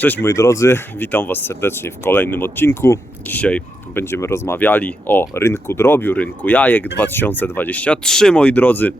Cześć moi drodzy, witam Was serdecznie w kolejnym odcinku. Dzisiaj będziemy rozmawiali o rynku drobiu, rynku jajek 2023. Moi drodzy,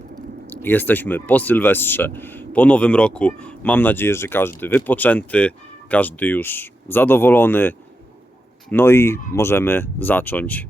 jesteśmy po Sylwestrze, po Nowym Roku. Mam nadzieję, że każdy wypoczęty, każdy już zadowolony. No i możemy zacząć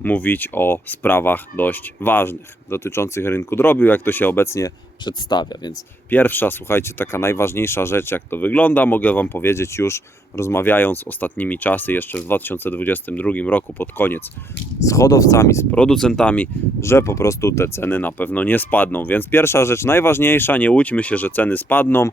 mówić o sprawach dość ważnych dotyczących rynku drobiu, jak to się obecnie przedstawia. Więc pierwsza, słuchajcie, taka najważniejsza rzecz, jak to wygląda, mogę Wam powiedzieć już rozmawiając ostatnimi czasy, jeszcze w 2022 roku pod koniec z hodowcami, z producentami, że po prostu te ceny na pewno nie spadną. Więc pierwsza rzecz najważniejsza, nie łudźmy się, że ceny spadną.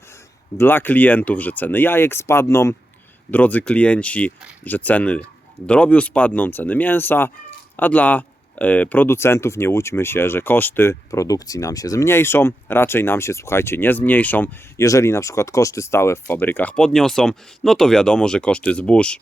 Dla klientów, że ceny jajek spadną, drodzy klienci, że ceny drobiu spadną, ceny mięsa, a dla producentów nie łudźmy się, że koszty produkcji nam się zmniejszą, raczej nam się, słuchajcie, nie zmniejszą. Jeżeli na przykład koszty stałe w fabrykach podniosą, no to wiadomo, że koszty zbóż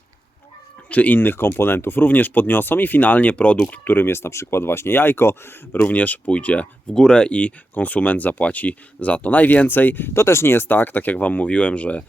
czy innych komponentów również podniosą i finalnie produkt, którym jest na przykład właśnie jajko, również pójdzie w górę i konsument zapłaci za to najwięcej. To też nie jest tak, tak jak Wam mówiłem, że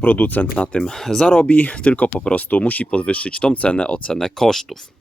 producent na tym zarobi, tylko po prostu musi podwyższyć tą cenę o cenę kosztów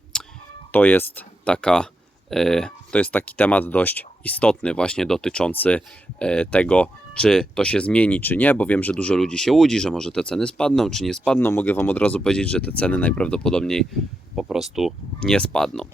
to jest taka, e, to jest taki temat dość istotny właśnie dotyczący e, tego, czy to się zmieni, czy nie, bo wiem, że dużo ludzi się łudzi, że może te ceny spadną, czy nie spadną. Mogę Wam od razu powiedzieć, że te ceny najprawdopodobniej po prostu nie spadną.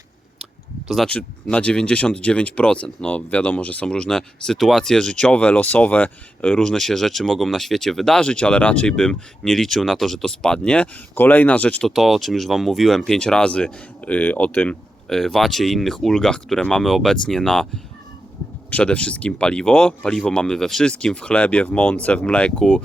To znaczy na 99%. No wiadomo, że są różne sytuacje życiowe, losowe, różne się rzeczy mogą na świecie wydarzyć, ale raczej bym nie liczył na to, że to spadnie. Kolejna rzecz to to, o czym już Wam mówiłem pięć razy, y, o tym wacie i innych ulgach, które mamy obecnie na przede wszystkim paliwo. Paliwo mamy we wszystkim, w chlebie, w mące, w mleku,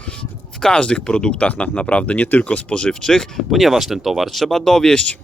w każdych produktach tak naprawdę, nie tylko spożywczych, ponieważ ten towar trzeba dowieść,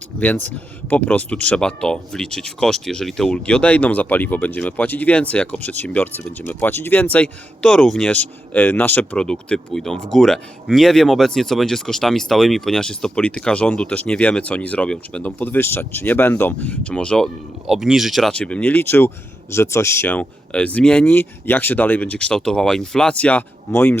więc po prostu trzeba to wliczyć w koszt. Jeżeli te ulgi odejdą, za paliwo będziemy płacić więcej, jako przedsiębiorcy będziemy płacić więcej, to również e, nasze produkty pójdą w górę. Nie wiem obecnie, co będzie z kosztami stałymi, ponieważ jest to polityka rządu, też nie wiemy, co oni zrobią, czy będą podwyższać, czy nie będą, czy może obniżyć raczej bym nie liczył, że coś się e, zmieni. Jak się dalej będzie kształtowała inflacja, moim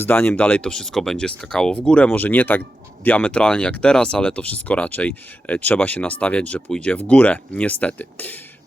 zdaniem dalej to wszystko będzie skakało w górę, może nie tak diametralnie jak teraz, ale to wszystko raczej e, trzeba się nastawiać, że pójdzie w górę, niestety.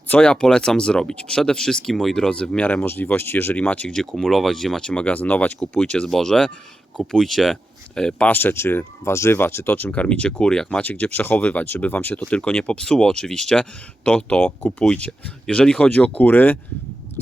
Co ja polecam zrobić? Przede wszystkim, moi drodzy, w miarę możliwości, jeżeli macie gdzie kumulować, gdzie macie magazynować, kupujcie zboże, kupujcie e, pasze, czy warzywa, czy to, czym karmicie kury. Jak macie gdzie przechowywać, żeby wam się to tylko nie popsuło, oczywiście, to to kupujcie. Jeżeli chodzi o kury,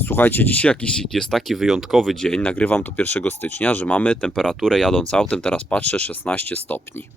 Słuchajcie, dzisiaj jakiś jest taki wyjątkowy dzień, nagrywam to 1 stycznia, że mamy temperaturę jadąc autem, teraz patrzę 16 stopni.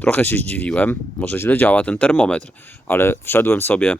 Trochę się zdziwiłem, może źle działa ten termometr, ale wszedłem sobie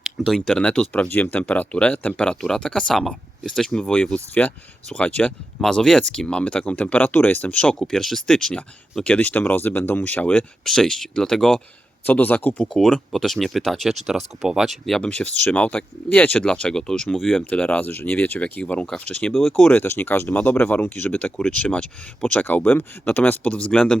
do internetu, sprawdziłem temperaturę, temperatura taka sama. Jesteśmy w województwie, słuchajcie, mazowieckim, mamy taką temperaturę, jestem w szoku, 1 stycznia. No kiedyś te mrozy będą musiały przyjść, dlatego co do zakupu kur, bo też mnie pytacie, czy teraz kupować, ja bym się wstrzymał. Tak wiecie dlaczego, to już mówiłem tyle razy, że nie wiecie w jakich warunkach wcześniej były kury, też nie każdy ma dobre warunki, żeby te kury trzymać. Poczekałbym. Natomiast pod względem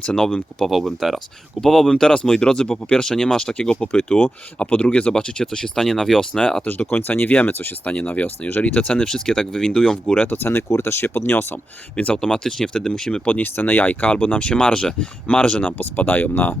cenowym kupowałbym teraz. Kupowałbym teraz, moi drodzy, bo po pierwsze nie ma aż takiego popytu, a po drugie zobaczycie, co się stanie na wiosnę, a też do końca nie wiemy, co się stanie na wiosnę. Jeżeli te ceny wszystkie tak wywindują w górę, to ceny kur też się podniosą, więc automatycznie wtedy musimy podnieść cenę jajka, albo nam się marże, marże nam pospadają na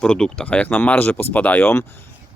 produktach, a jak nam marże pospadają,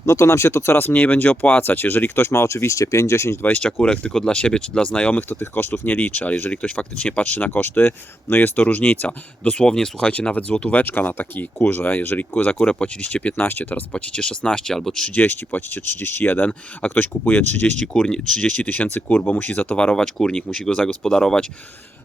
no to nam się to coraz mniej będzie opłacać. Jeżeli ktoś ma oczywiście 5, 10, 20 kurek tylko dla siebie czy dla znajomych, to tych kosztów nie liczy, ale jeżeli ktoś faktycznie patrzy na koszty, no jest to różnica. Dosłownie, słuchajcie, nawet złotóweczka na takiej kurze, jeżeli za kurę płaciliście 15, teraz płacicie 16 albo 30, płacicie 31, a ktoś kupuje 30 kur, 30 tysięcy kur, bo musi zatowarować kurnik, musi go zagospodarować,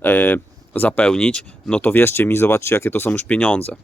e, zapełnić, no to wierzcie mi, zobaczcie jakie to są już pieniądze.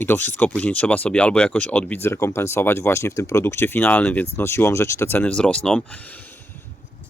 I to wszystko później trzeba sobie albo jakoś odbić, zrekompensować właśnie w tym produkcie finalnym, więc no siłą rzeczy te ceny wzrosną.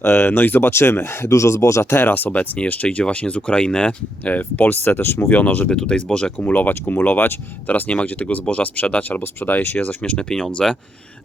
E, No i zobaczymy. Dużo zboża teraz obecnie jeszcze idzie właśnie z Ukrainy. E, W Polsce też mówiono, żeby tutaj zboże kumulować, kumulować. Teraz nie ma gdzie tego zboża sprzedać albo sprzedaje się je za śmieszne pieniądze.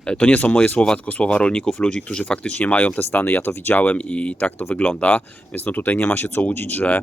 E, To nie są moje słowa, tylko słowa rolników, ludzi, którzy faktycznie mają te stany. Ja to widziałem i tak to wygląda. Więc no tutaj nie ma się co łudzić, że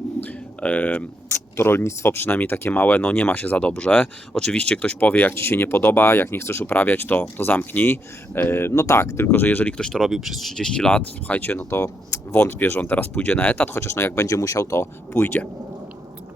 to rolnictwo, przynajmniej takie małe, no nie ma się za dobrze. Oczywiście ktoś powie, jak ci się nie podoba, jak nie chcesz uprawiać, to, to zamknij. E, No tak, tylko że jeżeli ktoś to robił przez 30 lat, słuchajcie, no to wątpię, że on teraz pójdzie na etat, chociaż no jak będzie musiał, to pójdzie.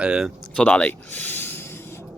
E, Co dalej?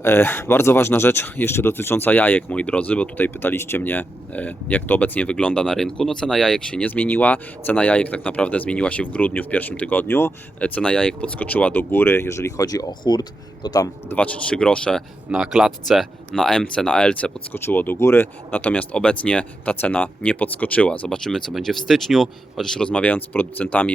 E, bardzo ważna rzecz jeszcze dotycząca jajek, moi drodzy, bo tutaj pytaliście mnie, e, jak to obecnie wygląda na rynku. No cena jajek się nie zmieniła. Cena jajek tak naprawdę zmieniła się w grudniu, w pierwszym tygodniu. E, cena jajek podskoczyła do góry, jeżeli chodzi o hurt, to tam 2 czy 3 grosze na klatce, na MC, na LC podskoczyło do góry. Natomiast obecnie ta cena nie podskoczyła. Zobaczymy, co będzie w styczniu, chociaż rozmawiając z producentami,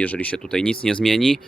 jeżeli się tutaj nic nie zmieni,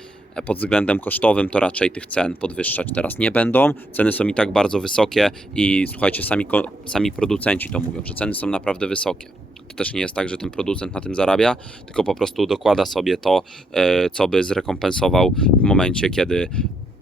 pod względem kosztowym, to raczej tych cen podwyższać teraz nie będą. Ceny są i tak bardzo wysokie i słuchajcie, sami, sami producenci to mówią, że ceny są naprawdę wysokie. To też nie jest tak, że ten producent na tym zarabia, tylko po prostu dokłada sobie to, e, co by zrekompensował w momencie, kiedy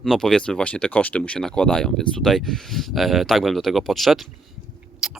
no powiedzmy właśnie te koszty mu się nakładają, więc tutaj e, tak bym do tego podszedł.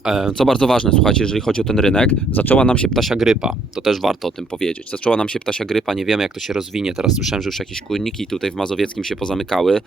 E, Co bardzo ważne, słuchajcie, jeżeli chodzi o ten rynek, zaczęła nam się ptasia grypa. To też warto o tym powiedzieć. Zaczęła nam się ptasia grypa, nie wiemy jak to się rozwinie. Teraz słyszałem, że już jakieś kurniki tutaj w Mazowieckim się pozamykały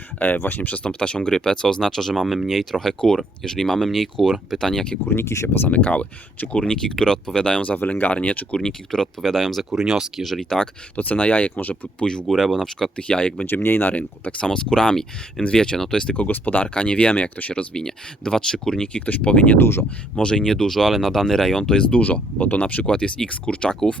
e, właśnie przez tą ptasią grypę, co oznacza, że mamy mniej trochę kur. Jeżeli mamy mniej kur, pytanie jakie kurniki się pozamykały. Czy kurniki, które odpowiadają za wylęgarnię, czy kurniki, które odpowiadają za kurnioski. Jeżeli tak, to cena jajek może pójść w górę, bo na przykład tych jajek będzie mniej na rynku. Tak samo z kurami. Więc wiecie, no to jest tylko gospodarka, nie wiemy jak to się rozwinie. Dwa, trzy kurniki, ktoś powie niedużo. Może i niedużo, ale na dany rejon to jest dużo, bo to na przykład jest x kurczaków,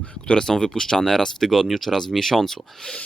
które są wypuszczane raz w tygodniu czy raz w miesiącu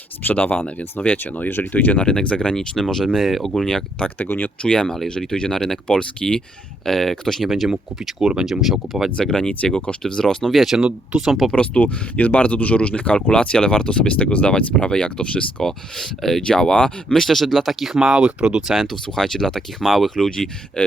sprzedawane, więc no wiecie, no jeżeli to idzie na rynek zagraniczny, może my ogólnie tak tego nie odczujemy, ale jeżeli to idzie na rynek polski, e, ktoś nie będzie mógł kupić kur, będzie musiał kupować z zagranicy, jego koszty wzrosną. Wiecie, no tu są po prostu, jest bardzo dużo różnych kalkulacji, ale warto sobie z tego zdawać sprawę, jak to wszystko e, działa. Myślę, że dla takich małych producentów, słuchajcie, dla takich małych ludzi, e,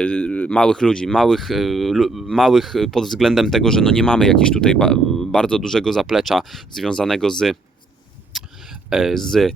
małych ludzi, małych, e, małych pod względem tego, że no nie mamy jakiegoś tutaj ba- bardzo dużego zaplecza związanego z, e, z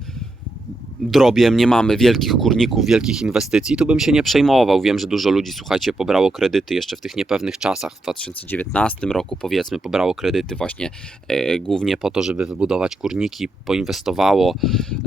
drobiem, nie mamy wielkich kurników, wielkich inwestycji, to bym się nie przejmował. Wiem, że dużo ludzi, słuchajcie, pobrało kredyty jeszcze w tych niepewnych czasach, w 2019 roku powiedzmy, pobrało kredyty właśnie e, głównie po to, żeby wybudować kurniki, poinwestowało.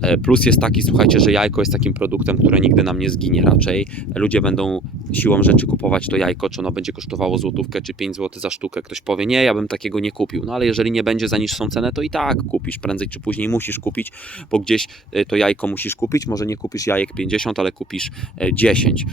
E, plus jest taki, słuchajcie, że jajko jest takim produktem, które nigdy nam nie zginie raczej. Ludzie będą siłą rzeczy kupować to jajko, czy ono będzie kosztowało złotówkę, czy 5 zł za sztukę. Ktoś powie, nie, ja bym takiego nie kupił. No ale jeżeli nie będzie za niższą cenę, to i tak kupisz. Prędzej czy później musisz kupić, bo gdzieś e, to jajko musisz kupić. Może nie kupisz jajek 50, ale kupisz e, 10.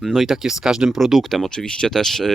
No i tak jest z każdym produktem. Oczywiście też, e,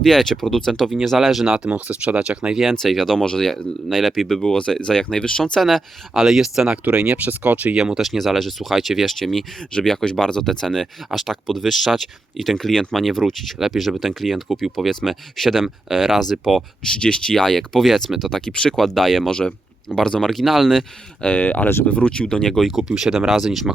wiecie, producentowi nie zależy na tym, on chce sprzedać jak najwięcej. Wiadomo, że najlepiej by było za, jak najwyższą cenę, ale jest cena, której nie przeskoczy i jemu też nie zależy, słuchajcie, wierzcie mi, żeby jakoś bardzo te ceny aż tak podwyższać i ten klient ma nie wrócić. Lepiej, żeby ten klient kupił powiedzmy 7 razy po 30 jajek. Powiedzmy, to taki przykład daję, może bardzo marginalny, e, ale żeby wrócił do niego i kupił 7 razy, niż ma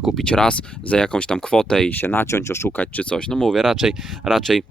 kupić raz za jakąś tam kwotę i się naciąć, oszukać czy coś. No mówię, raczej, raczej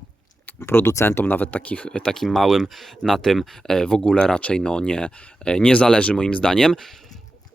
producentom, nawet takich, takim małym, na tym e, w ogóle raczej no nie, e, nie zależy moim zdaniem.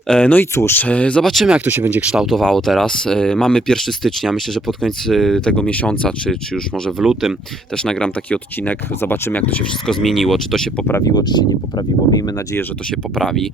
E, No i cóż, e, zobaczymy jak to się będzie kształtowało teraz. E, Mamy 1 stycznia, myślę, że pod koniec tego miesiąca, czy, czy już może w lutym też nagram taki odcinek. Zobaczymy jak to się wszystko zmieniło, czy to się poprawiło, czy się nie poprawiło. Miejmy nadzieję, że to się poprawi,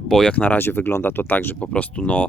bo jak na razie wygląda to tak, że po prostu no,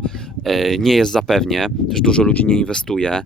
nie jest zapewnie. Też dużo ludzi nie inwestuje,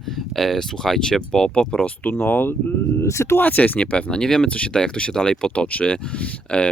słuchajcie, bo po prostu no, sytuacja jest niepewna. Nie wiemy co się da, jak to się dalej potoczy.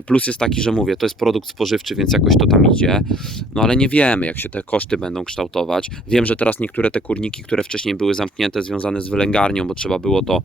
Plus jest taki, że mówię, to jest produkt spożywczy, więc jakoś to tam idzie. No ale nie wiemy, jak się te koszty będą kształtować. Wiem, że teraz niektóre te kurniki, które wcześniej były zamknięte, związane z wylęgarnią, bo trzeba było to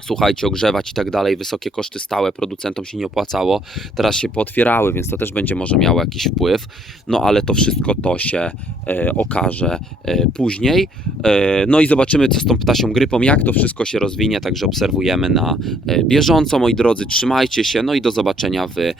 słuchajcie, ogrzewać i tak dalej, wysokie koszty stałe, producentom się nie opłacało, teraz się pootwierały, więc to też będzie może miało jakiś wpływ, no ale to wszystko to się e, okaże e, później. E, no i zobaczymy, co z tą ptasią grypą, jak to wszystko się rozwinie, także obserwujemy na e, bieżąco, moi drodzy, trzymajcie się, no i do zobaczenia w e,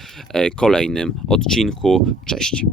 kolejnym odcinku. Cześć!